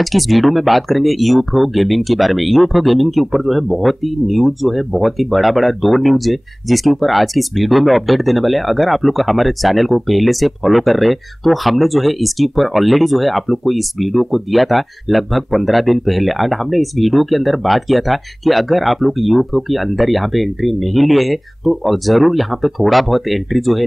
आज की इस वीडियो में बात करेंगे? यूएफओ गेमिंग के बारे में। यूएफओ गेमिंग के ऊपर जो है बहुत ही न्यूज़ जो है, बहुत ही बड़ा बड़ा दो न्यूज़ है, जिसके ऊपर आज की इस वीडियो में अपडेट देने वाले हैं। अगर आप लोग हमारे चैनल को पहले से फॉलो कर रहे हैं तो हमने जो है इसके ऊपर ऑलरेडी जो है आप लोग को इस वीडियो को दिया था लगभग पंद्रह दिन पहले। एंड हमने इस वीडियो के अंदर बात किया था कि अगर आप लोग यूएफओ के अंदर यहाँ पे एंट्री नहीं लिए है तो ज़रूर यहाँ पे थोड़ा बहुत एंट्री जो है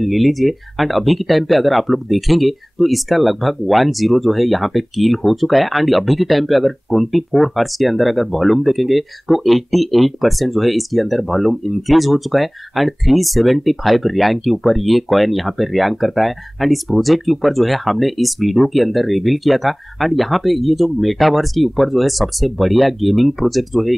ले लीजिए। एंड अभी के टाइम पे अगर आप लोग देखेंगे तो इसका लगभग वन जो है यहाँ पे कील हो चुका है। एंड अभी के टाइम पे अगर 24 हर्ट्स के अंदर अगर वॉल्यूम देखेंगे तो 88 परसेंट जो है इसके अंदर वॉल्यूम इंक्रीज हो चुका है एंड 375 रैंक के ऊपर ये कॉइन यहाँ पे रैंक करता है एंड इस प्रोजेक्ट के ऊपर जो है हमने इस वीडियो के अंदर रिवील किया था एंड यहाँ पे ये जो मेटावर्स के ऊपर जो है सबसे बढ़िया गेमिंग प्रोजेक्ट जो है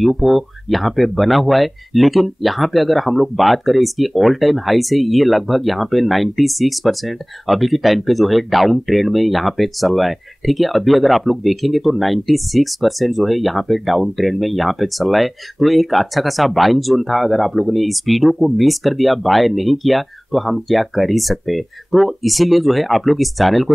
यूपो यहाँ पे बना हुआ है। लेकिन यहाँ पे अगर हम लोग बात करें इसकी ऑल टाइम हाई से, ये लगभग यहाँ पे 96 परसेंट अभी के टाइम पे जो है डाउन ट्रेंड में यहाँ पे चल रहा है। ठीक है? अभी अगर आप लोग देखेंगे तो 96 परसेंट जो है यहाँ पे डाउन ट्रेंड में यहाँ पे चल रहा है। तो एक अच्छा खासा बाइंग जोन था। अगर आप लोगों ने इस वीडियो को मिस कर दिया बाय नहीं किया तो हम क्या कर ही सकते हैं? तो इसीलिए जो है आप लोग इस चैनल को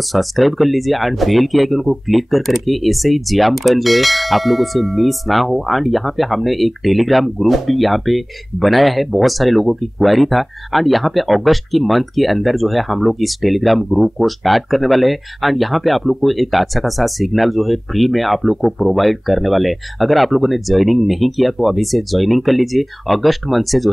सब्सक्राइब कर लीजिए एंड बेल के आइकन को क्लिक कर करके ऐसे ही जियाम कन जो है आप लोगों से मिस ना हो। एंड यहाँ पे हमने एक टेलीग्राम ग्रुप भी यहाँ पे बनाया है। बहुत सारे लोगों की क्वारी था। एंड यहाँ पे अगस्त की मंथ के अंदर जो है हम लोग इस टेलीग्राम ग्रुप को स्टार्ट करने वाले हैं। एंड यहाँ पे आप लोग को एक अच्छा खासा सिग्नल जो है फ्री में आप लोग को प्रोवाइड करने वाले हैं। अगर आप लोगों ने ज्वाइनिंग नहीं किया तो अभी से ज्वाइनिंग कर लीजिए। अगस्त मंथ से जो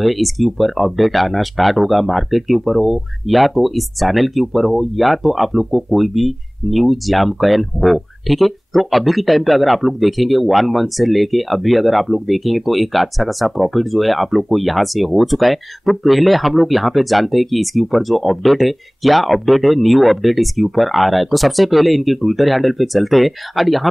है, इसके ऊपर अपडेट आना स्टार्ट होगा। मार्केट के ऊपर हो, या तो इस चैनल के ऊपर हो, या तो आप लोग को कोई भी न्यूज़ जाम कैन हो। ठीक है? तो अभी के टाइम पे अगर आप लोग देखेंगे वन मंथ से लेके अभी अगर आप लोग देखेंगे तो एक अच्छा खासा प्रॉफिट जो है आप लोग को यहाँ से हो चुका है। तो पहले हम लोग यहाँ पे जानते हैं कि इसके ऊपर जो अपडेट है, क्या अपडेट है न्यू अपडेट इसके ऊपर आ रहा है। तो सबसे पहले इनके ट्विटर हैंडल पे चलते हैं। और यहाँ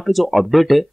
पे जो अपडेट है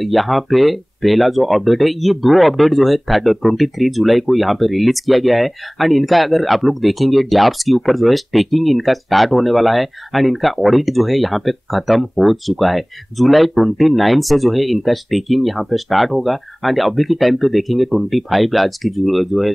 यहाँ पे पहला जो अपडेट है ये दो अपडेट जो है ट्वेंटी थ्री जुलाई को यहाँ पे रिलीज़ किया गया है। एंड इनका अगर आप लोग देखेंगे डैप्स के ऊपर जो है स्टेकिंग इनका स्टार्ट होने वाला है। एंड इनका ऑडिट जो है यहाँ पे खत्म हो चुका है। जुलाई ट्वेंटी नाइन से जो है इनका स्टेकिंग यहाँ पे स्टार्ट होगा। एंड अभी के टाइम पे देखेंगे ट्वेंटी फाइव आज की जो, जो है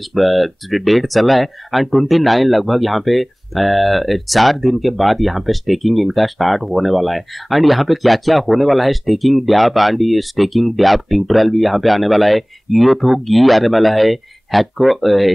डेट चल है। एंड ट्वेंटी नाइन लगभग यहाँ पे चार दिन के बाद यहाँ पे स्टेकिंग इनका स्टार्ट होने वाला है। एंड यहाँ पे क्या क्या होने वाला है? Staking dApp and staking dApp tutorial भी यहाँ पे आने वाला है। यूएफओ गी आने वाला है। हैको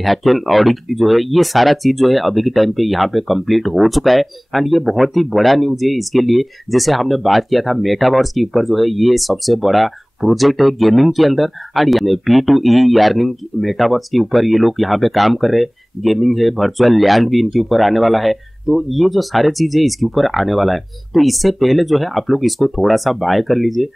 हैकन ऑडिट जो है, ये सारा चीज़ जो है अभी के टाइम पे यहाँ पे कंप्लीट हो चुका है। एंड ये बहुत ही बड़ा न्यूज़ है इसके लिए। जैसे हमने बात किया था मेटावर्स के ऊपर जो है, ये सबसे बड़ा प्रोजेक्ट है गेमिंग के अंदर and P two E earning metaverse के ऊपर ये लोग यहाँ पे काम कर रहे हैं। गेमिंग है वर्चुअल लैंड भी इनके ऊपर आने वाला है। तो ये जो सारे चीज़ें इसके ऊपर आने वाला है तो इससे पहले जो है, आप लोग इसको थोड़ा सा बाय कर लीजिए।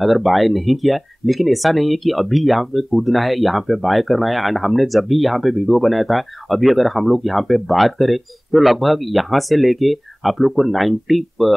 अगर बाय नहीं किया, लेकिन ऐसा नहीं है कि अभी यहाँ पे कूदना है, यहाँ पे बाय करना है एंड हमने जब भी यहाँ पे वीडियो बनाया था, अभी अगर हम लोग यहाँ पे बात करें तो लगभग यहाँ से लेके आप लोग को 90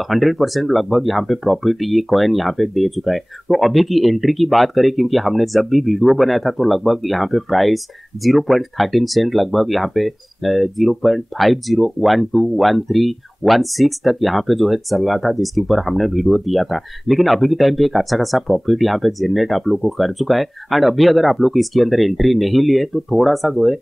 हंड्रेड परसेंट लगभग यहाँ पे प्रॉफिट ये कॉइन यहाँ पे दे चुका है। तो अभी की एंट्री की बात करें, क्योंकि हमने जब भी वीडियो बनाया था तो लगभग यहाँ पे price zero point thirteen cent लगभग यहाँ पे zero point five zero one two one three one six तक यहाँ पे जो है चल रहा था, जिसके ऊपर हमने वीडियो दिया था। लेकिन अभी के टाइम पे एक अच्छा खासा प्रॉफिट यहाँ पे जनरेट आप लोग को कर चुका है। एंड अभी अगर आप लोग इसके अंदर एंट्री नहीं लिए तो थोड़ा सा जो है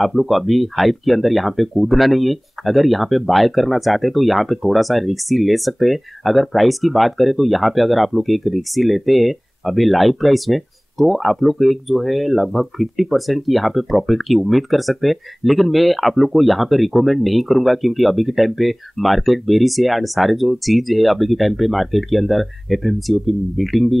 आप लोग अभी हाइप के अंदर यहाँ पे कूदना नहीं है। अगर यहाँ पे बाय करना चाहते तो यहाँ पे थोड़ा सा रिक्सी ले सकते हैं। अगर प्राइस की बात करें तो यहाँ पे अगर आप लोग एक रिक्सी लेते हैं, अभी लाइव प्राइस में तो आप लोग एक जो है लगभग 50 परसेंट की यहाँ पे प्रॉफिट की उम्मीद कर सकते हैं। लेकिन मैं आप लोग को यहाँ पे रिकमेंड नहीं करूँगा क्योंकि अभी के टाइम पे मार्केट बेरी से एंड सारे जो चीज़ है अभी के टाइम पे मार्केट के अंदर एफएमसीओ की मीटिंग भी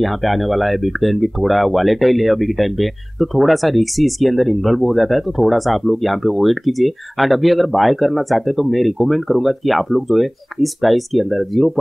यहाँ पे आने वाला है। बिटकॉइन भी थोड़ा वॉलेटाइल है अभी के टाइम पे। तो थोड़ा सा रिक्सी इसके अंदर इन्वॉल्व हो जाता है। तो थोड़ा सा आप लोग यहाँ पे वेट कीजिए। एंड अभी अगर बाय करना चाहते हैं तो मैं रिकमेंड करूँगा कि आप लोग जो है इस प्राइस के अंदर ज़ीरो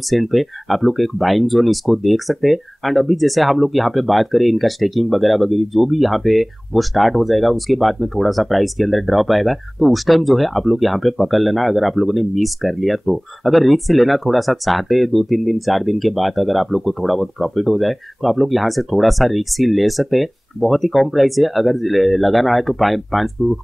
सेंट पे आप लोग एक बाइंग जोन इसको देख सकते हैं। एंड अभी जैसे हम लोग यहाँ पे बात करें, इनका स्टेकिंग वगैरह वगैरह, जो भी यहाँ पे वो स्टार्ट हो जाएगा, उसके बाद में थोड़ा सा प्राइस के अंदर ड्रॉप आएगा। तो उस टाइम जो है, आप लोग यहाँ पे पकड़ लेना, अगर आप लोगों ने मिस कर लिया तो। अगर रिक्स लेना थोड़ा सा चाहते हैं, दो तीन दिन, चार दिन के बाद अगर आप लोग को थोड़ा बहुत प्रॉफिट हो जाए तो आप लोग यहाँ से थोड़ा सा रिक्स ही ले सकते हैं। बहुत ही कम प्राइस है, अगर लगाना है तो पाँच to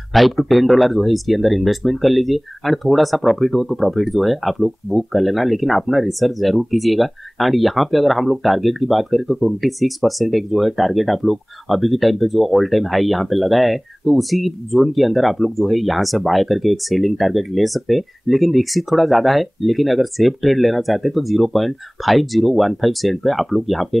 five to ten dollar जो है इसके अंदर इन्वेस्टमेंट कर लीजिए। एंड थोड़ा सा प्रॉफिट हो तो प्रॉफिट जो है आप लोग बुक कर लेना, लेकिन अपना रिसर्च ज़रूर कीजिएगा। एंड यहाँ पे अगर हम लोग टारगेट की बात करें तो ट्वेंटी सिक्स परसेंट एक जो है टारगेट आप लोग अभी के टाइम पे जो ऑल टाइम हाई यहाँ पे लगाया है। तो उसी जोन के अंदर आप लोग जो है यहाँ से बाय करके एक सेलिंग टारगेट ले सकते हैं। लेकिन रिक्सी थोड़ा ज़्यादा है, लेकिन अगर सेफ़ ट्रेड लेना चाहते हैं तो zero point five zero one five cent पे आप लोग यहाँ पे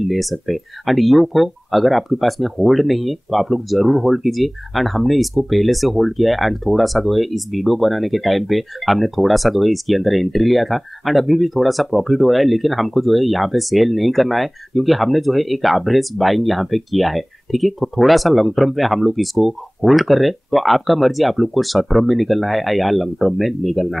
ले सकते हैं। एंड यूफो अगर आपके पास में होल्ड नहीं है तो आप लोग ज़रूर होल्ड कीजिए। एंड हमने इसको पहले से होल्ड किया है। एंड थोड़ा सा जो है, इस वीडियो बनाने के टाइम पे हमने थोड़ा सा जो है, इसके अंदर एंट्री लिया था। एंड अभी भी थोड़ा सा प्रॉफिट हो रहा है, लेकिन हमको जो है, यहाँ पे सेल नहीं करना है, क्योंकि हमने जो है, एक एवरेज बाइंग यहाँ पे किया है। ठीक है? तो थोड़ा सा लॉन्ग टर्म पे हम लोग इसको होल्ड कर रहे हैं। तो आपका मर्ज़ी, आप लोग को शॉर्ट टर्म में निकलना है, या लॉन्ग टर्म में निकलना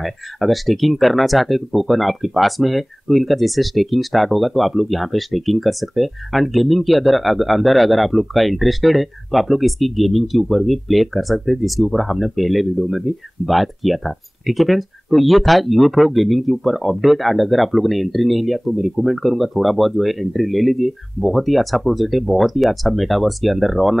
है। अगर स्टेकिंग करना चाहते हैं तो टोकन आपके पास में है। तो इनका जैसे स्टेकिंग स्टार्ट होगा तो आप लोग यहाँ पे स्टेकिंग कर सकते हैं। एंड गेमिंग के अंदर अंदर अगर आप लोग का इंटरेस्टेड है तो आप लोग इसकी गेमिंग के ऊपर भी प्ले कर सकते हैं, जिसके ऊपर हमने पहले वीडियो में भी बात किया था। ठीक है फ्रेंड्स तो ये था यूएफओ गेमिंग के ऊपर अपडेट एंड अगर आप लोगों ने एंट्री नहीं लिया तो मैं रिकमेंड करूँगा थोड़ा बहुत जो है एंट्री ले लीजिए। बहुत ही अच्छा प्रोजेक्ट है, बहुत ही अच्छा मेटावर्स के अंदर रॉन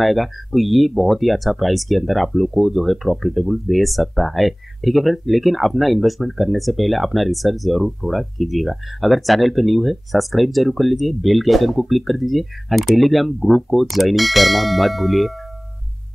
आएगा। तो ये बहुत ही अच्छा प्राइस के अंदर आप लोग को जो है प्रॉफिटेबल दे सकता है। ठीक है फ्रेंड्स लेकिन अपना इन्वेस्टमेंट करने से पहले अपना रिसर्च ज़रूर थोड़ा कीजिएगा। अगर चैनल पर न्यू है सब्सक्राइब ज़रूर कर लीजिए। बेल के आइकन को क्लिक कर दीजिए। एंड टेलीग्राम ग्रुप को ज्वाइनिंग करना मत भूलिए।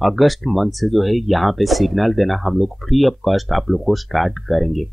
अगस्त मंथ से जो है यहाँ पे सिग्नल देना हम लोग फ्री ऑफ़ कॉस्ट आप लोग को स्टार्ट करेंगे।